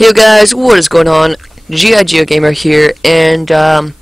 Hey guys, what is going on? G.I. Gamer here, and um,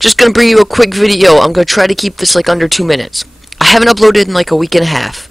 just gonna bring you a quick video. I'm gonna try to keep this like under two minutes. I haven't uploaded in like a week and a half.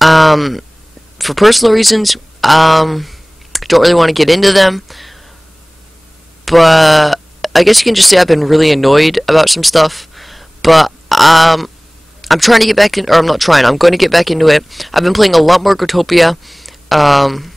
Um, for personal reasons, um, don't really want to get into them. But I guess you can just say I've been really annoyed about some stuff. But um, I'm trying to get back in, or I'm not trying. I'm going to get back into it. I've been playing a lot more Growtopia. Um,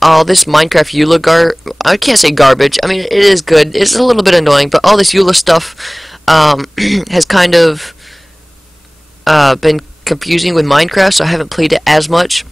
all this Minecraft EULA gar I can't say garbage. I mean, it is good. It's a little bit annoying, but all this EULA stuff um, has kind of uh, been confusing with Minecraft, so I haven't played it as much.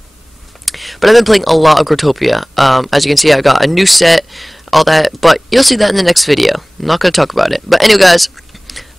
But I've been playing a lot of Growtopia. Um, as you can see, I got a new set, all that, but you'll see that in the next video. I'm not going to talk about it. But anyway, guys,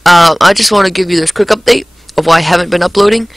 uh, I just want to give you this quick update of why I haven't been uploading,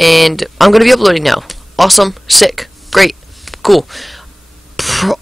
and I'm going to be uploading now. Awesome, sick, great, cool.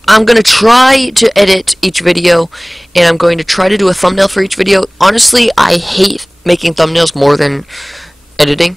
I'm to try to edit each video, and I'm going to try to do a thumbnail for each video. Honestly, I hate making thumbnails more than editing.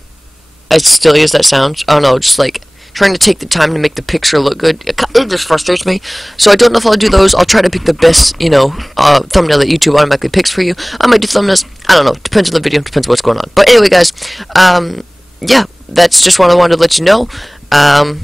As silly as that sounds. I don't know, just like trying to take the time to make the picture look good. It, it just frustrates me. So I don't know if I'll do those. I'll try to pick the best, you know, uh, thumbnail that YouTube automatically picks for you. I might do thumbnails. I don't know. Depends on the video. Depends on what's going on. But anyway, guys, um, yeah, that's just what I wanted to let you know. Um,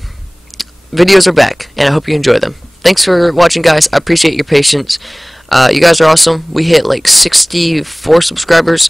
videos are back, and I hope you enjoy them. Thanks for watching, guys. I appreciate your patience. Uh, you guys are awesome. We hit like 64 subscribers,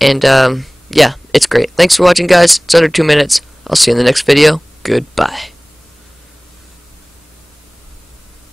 and um, yeah, it's great. Thanks for watching, guys. It's under two minutes. I'll see you in the next video. Goodbye.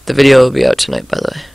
The video will be out tonight, by the way.